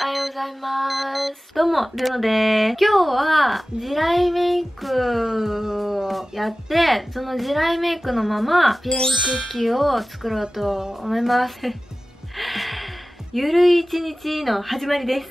おはようございます。どうもルノです。今日は地雷メイクをやってその地雷メイクのままピエンクッキーを作ろうと思います。ゆるい一日の始まりです。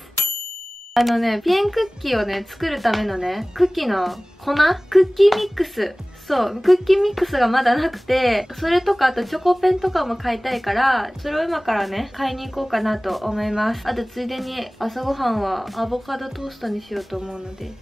あのね、ピエンクッキーをね、作るためのね、クッキーの粉？クッキーミックス。そう、クッキーミックスがまだなくて、それとかあとチョコペンとかも買いたいから、それを今からね、買いに行こうかなと思います。あとついでに朝ごはんはアボカドトーストにしようと思うので、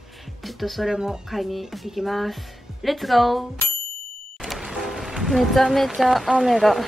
ちょっとそれも買いに行きます。レッツゴーめちゃめちゃ雨が降っ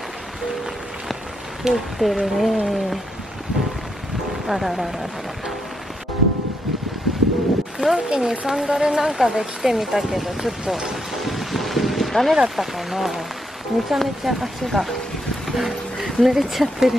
てるねあららららら。のんきにサンダルなんかで来てみたけどちょっとダメだったかな？めちゃめちゃ足が。濡れちゃってる。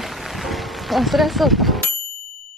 あそりゃそうか。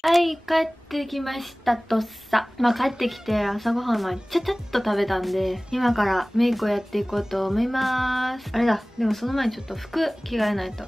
はい帰ってきましたとさ。まあ帰ってきて朝ごはんはちゃちゃっと食べたんで今からメイクをやっていこうと思います。あれだでもその前にちょっと服着替えないと。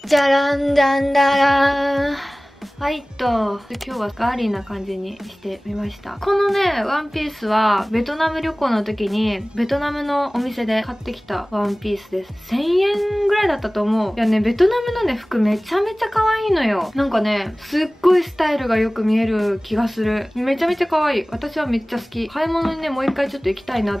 じゃらんじゃんだらーはいと今日はガーリーな感じにしてみました。このねワンピースはベトナム旅行の時にベトナムのお店で買ってきたワンピースです。1000円ぐらいだったと思う。いやねベトナムのね服めちゃめちゃ可愛いのよ。なんかねすっごいスタイルがよく見える気がする。めちゃめちゃ可愛い。私はめっちゃ好き。買い物にねもう一回ちょっと行きたいなっ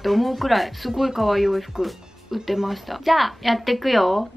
て思うくらいすごい可愛いお洋服売ってました。じゃあやってくよ。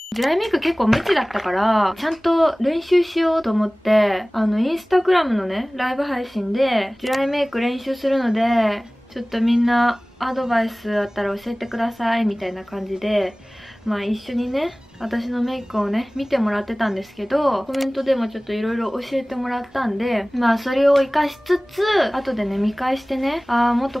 ジェライメイク結構無知だったから、ちゃんと練習しようと思って、あの、インスタグラムのね、ライブ配信で、地雷メイク練習するので、ちょっとみんなアドバイスあったら教えてくださいみたいな感じで、まあ一緒にね、私のメイクをね、見てもらってたんですけど、コメントでもちょっと色々教えてもらったんで、まあそれを活かしつつ、後でね、見返してね、ああ、もっと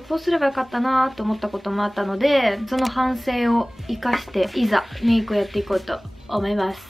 こうすればよかったなーと思ったこともあったので、その反省を活かして、いざメイクをやっていこうと思います。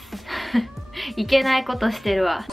いけないことしてるわ。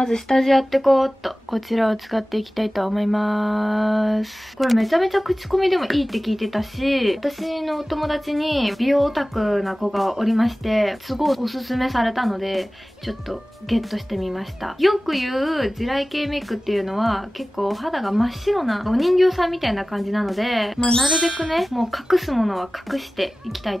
まず下地やってこうっと。こちらを使っていきたいと思います。これめちゃめちゃ口コミでもいいって聞いてたし、私のお友達に美容オタクな子がおりまして、すごいおすすめされたので、ちょっとゲットしてみました。よく言う地雷系メイクっていうのは結構お肌が真っ白なお人形さんみたいな感じなので、まあなるべくね、もう隠すものは隠していきたい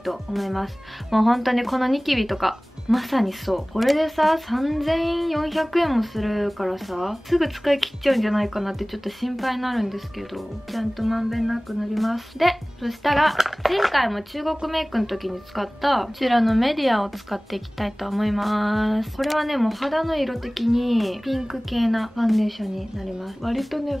と思います。もう本当にこのニキビとかまさにそう。これでさ3400円もするからさすぐ使い切っちゃうんじゃないかなってちょっと心配になるんですけどちゃんとまんべんなく塗ります。でそしたら前回も中国メイクの時に使ったこちらのメディアを使っていきたいと思います。これはねもう肌の色的にピンク系なファンデーションになります。割とね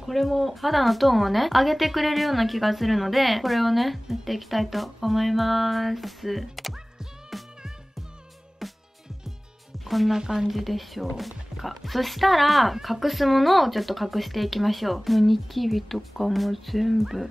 これも肌のトーンをね上げてくれるような気がするのでこれをね塗っていきたいと思います。こんな感じでしょうか。そしたら隠すものをちょっと隠していきましょう。もうニキビとかも全部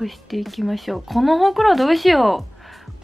隠していきましょう。このほくろどうしよ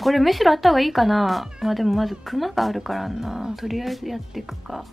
う。これむしろあった方がいいかな。まあでもまずクマがあるからな。とりあえずやっていくか。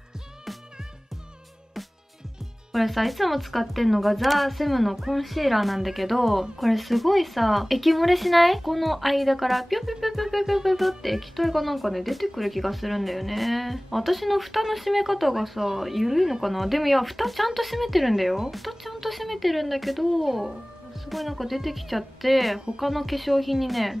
これさいつも使ってんのがザ・セムのコンシーラーなんだけどこれすごいさ液漏れしない？この間からピュピュピュピュピュピュピョって液体がなんかね出てくる気がするんだよね私の蓋の閉め方がさ緩いのかなでもいや蓋ちゃんと閉めてるんだよ蓋ちゃんと閉めてるんだけどすごいなんか出てきちゃって他の化粧品にね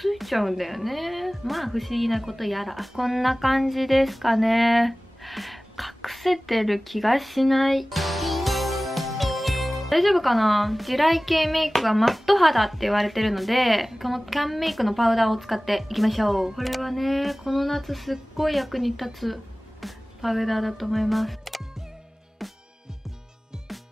ついちゃうんだよねまあ不思議なことやらこんな感じですかね隠せてる気がしない。大丈夫かな？地雷系メイクはマット肌って言われてるのでこのキャンメイクのパウダーを使っていきましょう。これはねこの夏すっごい役に立つパウダーだと思います。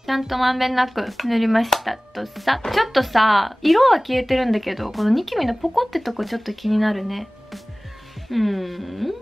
ちゃんとまんべんなく塗りましたとさ。ちょっとさ色は消えてるんだけどこのニキビのポコってとこちょっと気になるね。うん。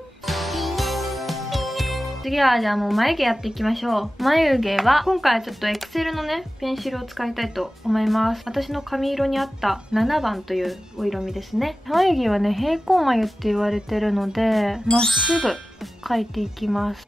次はじゃあもう眉毛やっていきましょう。眉毛は今回はちょっとエクセルのねペンシルを使いたいと思います。私の髪色に合った7番というお色味ですね。眉毛はね平行眉って言われてるのでまっすぐ描いていきます。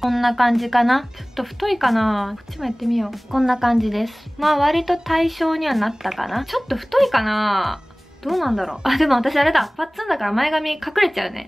こんな感じかな。ちょっと太いかな。こっちもやってみよう。こんな感じです。まあ割と対象にはなったかな。ちょっと太いかな。どうなんだろうあ、でも私あれだ。パッツンだから前髪隠れちゃうね。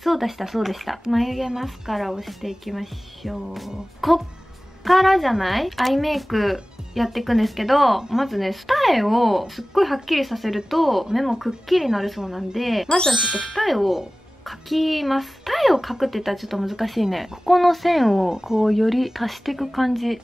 そうでした、そうでした。眉毛マスカラをしていきましょう。こっからじゃない？アイメイクやっていくんですけど、まずね、二重をすっごいはっきりさせると目もくっきりなるそうなんで、まずはちょっと二重を描きます。二重を描くって言ったらちょっと難しいね。ここの線をこうより足していく感じ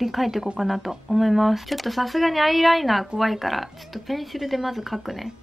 で描いていこうかなと思います。ちょっとさすがにアイライナー怖いから、ちょっとペンシルでまず描くね。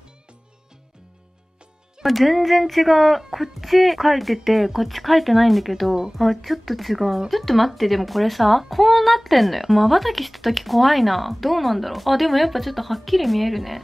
あ、全然違う。こっち書いてて、こっち書いてないんだけど、あ、ちょっと違う。ちょっと待って、でもこれさ、こうなってんのよ。瞬きした時怖いな。どうなんだろう。あ、でもやっぱちょっとはっきり見えるね。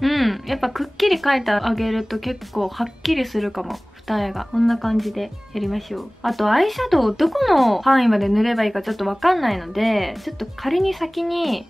うん。やっぱくっきり書いてあげると結構はっきりするかも。二重が。こんな感じでやりましょう。あとアイシャドウどこの範囲まで塗ればいいかちょっとわかんないので、ちょっと仮に先に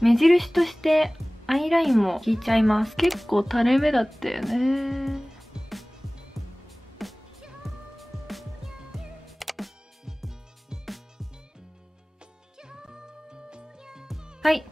目印としてアイラインも引いちゃいます結構垂れ目だったよねはい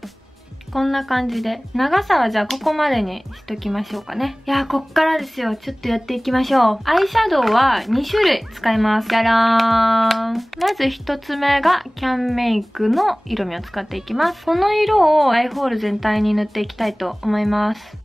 こんな感じで。長さはじゃあここまでにしときましょうかね。いやー、こっからですよ。ちょっとやっていきましょう。アイシャドウは2種類使います。じゃらーん。まず1つ目がキャンメイクの色味を使っていきます。この色をアイホール全体に塗っていきたいと思います。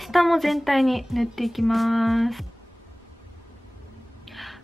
下も全体に塗っていきます。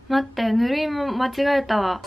待って、塗るも間違えたわ。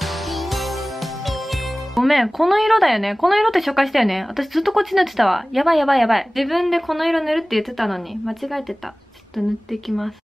ごめん、この色だよね。この色って紹介したよね。私ずっとこっち塗ってたわ。やばいやばいやばい。自分でこの色塗るって言ってたのに、間違えてた。ちょっと塗っていきます。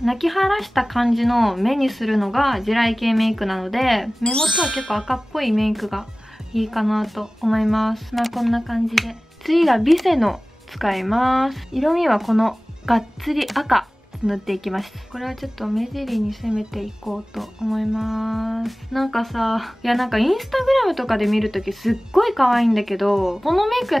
泣き晴らした感じの目にするのが地雷系メイクなので、目元は結構赤っぽいメイクがいいかなと思います。まあこんな感じで。次がビセの使います。色味はこのがっつり赤塗っていきます。これはちょっと目尻に攻めていこうと思います。なんかさいやなんかインスタグラムとかで見るときすっごい可愛いんだけどこのメイクや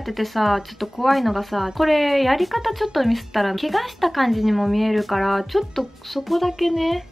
っててさちょっと怖いのがさこれやり方ちょっとミスったら怪我した感じにも見えるからちょっとそこだけね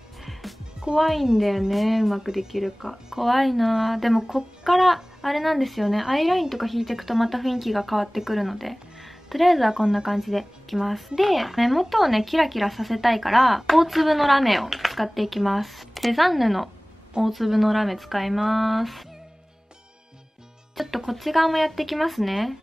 怖いんだよねうまくできるか。怖いな。でもこっからあれなんですよね。アイラインとか引いていくとまた雰囲気が変わってくるのでとりあえずはこんな感じでいきます。で、目元をね、キラキラさせたいから、大粒のラメを使っていきます。セザンヌの大粒のラメ使います。ちょっとこっち側もやっていきますね。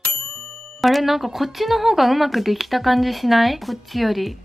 あれなんかこっちの方がうまくできた感じしない？こっちより。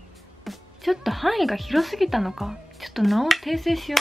ちょっと範囲が広すぎたのか。ちょっと直訂正しよ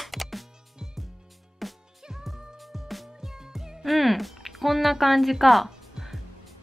う。うん。こんな感じか。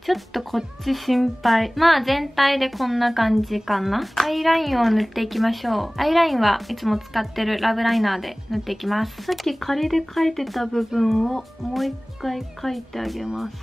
ちょっとこっち心配。まあ全体でこんな感じかな。アイラインを塗っていきましょう。アイラインはいつも使ってるラブライナーで塗っていきます。さっき仮で描いてた部分をもう一回描いてあげます。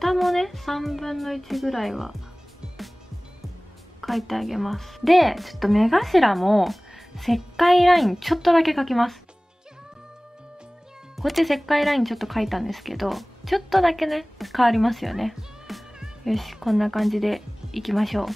下もね、3分の1ぐらいは描いてあげます。で、ちょっと目頭も石灰ラインちょっとだけ描きます。こっち石灰ラインちょっと描いたんですけど、ちょっとだけね、変わりますよね。よし、こんな感じでいきましょう。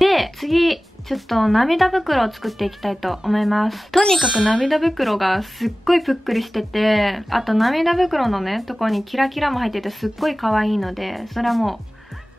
で、次、ちょっと涙袋を作っていきたいと思います。とにかく涙袋がすっごいぷっくりしてて、あと涙袋のね、とこにキラキラも入っててすっごい可愛いので、それはもう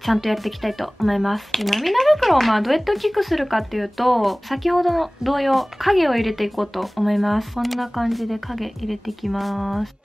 ちゃんとやっていきたいと思います。で涙袋をまあどうやって大きくするかっていうと、先ほどの同様、影を入れていこうと思います。こんな感じで影入れていきます。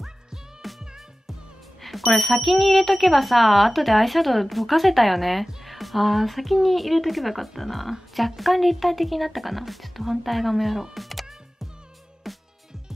これ先に入れとけばさ、後でアイシャドウぼかせたよね。あー、先に入れとけばよかったな。若干立体的になったかな。ちょっと反対側もやろう。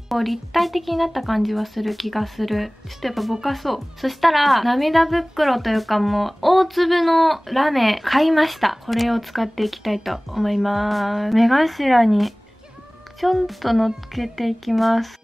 こう立体的になった感じはする気がする。ちょっとやっぱぼかそう。そしたら、涙袋というかもう、大粒のラメ買いました。これを使っていきたいと思います。目頭に、ちょんと乗っけていきます。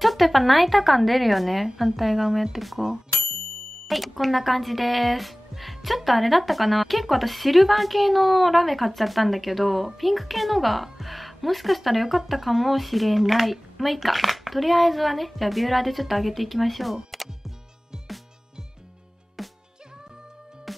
ちょっとやっぱ泣いた感出るよね。反対側もやっていこう。はい、こんな感じです。ちょっとあれだったかな結構私シルバー系のラメ買っちゃったんだけど、ピンク系のがもしかしたら良かったかもしれない。まあいいか。とりあえずはね、じゃあビューラーでちょっと上げていきましょう。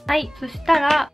はい、そしたら、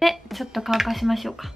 で、ちょっと乾かしましょうか。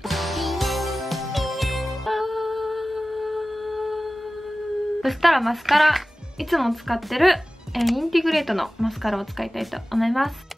そしたらマスカラ、いつも使ってる、えー、インティグレートのマスカラを使いたいと思います。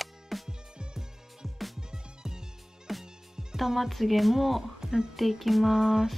下まつげも塗っていきます。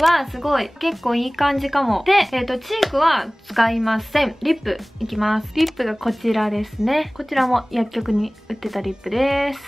わあ、すごい。結構いい感じかも。で、えっ、ー、と、チークは使いません。リップいきます。リップがこちらですね。こちらも薬局に売ってたリップです。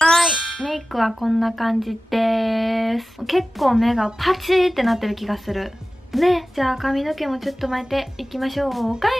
はい。メイクはこんな感じです。結構目がパチーってなってる気がする。ね。じゃあ髪の毛もちょっと巻いていきましょうかい。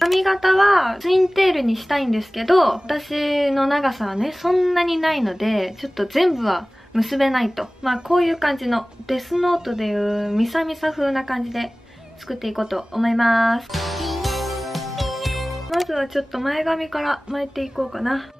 髪型はツインテールにしたいんですけど、私の長さはね、そんなにないので、ちょっと全部は結べないと。まあこういう感じのデスノートでいうミサミサ風な感じで作っていこうと思います。まずはちょっと前髪から巻いていこうかな。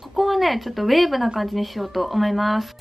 ここはね、ちょっとウェーブな感じにしようと思います。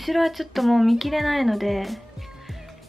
後ろはちょっともう見切れないので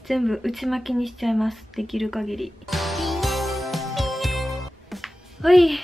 全部内巻きにしちゃいます。できる限り。はい。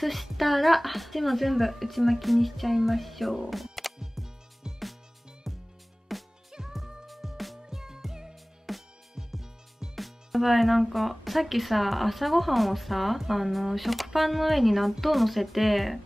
そしたら足も全部内巻きにしちゃいましょう。やばいなんかさっきさ朝ごはんをさあの食パンの上に納豆乗せて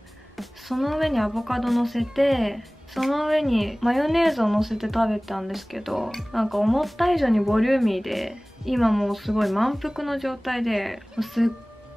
その上にアボカド乗せてその上にマヨネーズをのせて食べたんですけどなんか思った以上にボリューミーで今もうすごい満腹の状態ですっ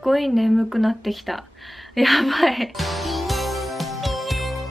ごい眠くなってきた。やばい。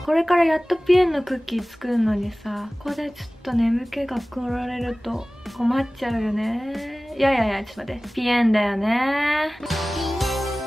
これからやっとピエンのクッキー作るのにさここでちょっと眠気が来られると困っちゃうよね。いやいやいやちょっと待って。ピエンだよね。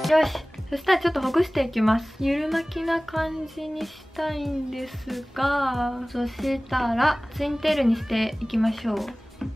よし。そしたらちょっとほぐしていきますゆる巻きな感じにしたいんですがそしたらツインテールにしていきましょう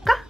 か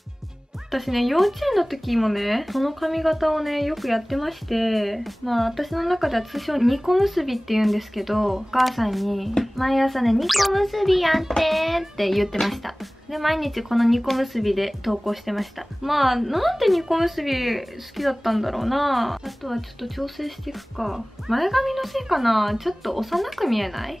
私ね、幼稚園の時もね、この髪型をね、よくやってまして、まあ私の中では通称2個結びって言うんですけど、お母さんに、毎朝ね、2個結びやってって言ってました。で、毎日この2個結びで投稿してました。まあ、なんで2個結び好きだったんだろうなあとはちょっと調整していくか。前髪のせいかなちょっと幼く見えない？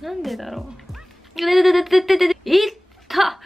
なんでだろう。いったいたいたいた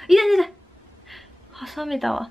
挟めたわ。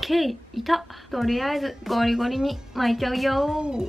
OK!、いた。とりあえず、ゴリゴリに巻いちゃうよ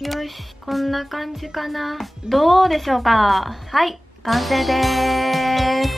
よし、こんな感じかな。どうでしょうか？はい、完成でーす。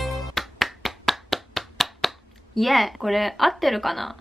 イエーこれ、合ってるかな？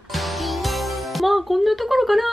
まあ、こんなところかな。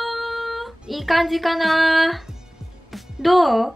いい感じかな？どう？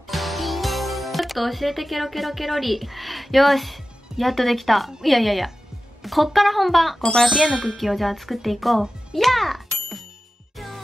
ちょっと教えてケロケロケロリ。よし、やっとできた。いやいやいや、こっから本番。ここからピエンのクッキーをじゃあ作っていこう。いや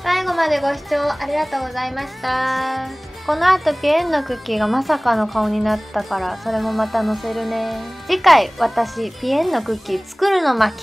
最後までご視聴ありがとうございましたこの後ピエンのクッキーがまさかの顔になったからそれもまた載せるね。次回私ピエンのクッキー作るの巻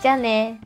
じゃあね。